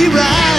to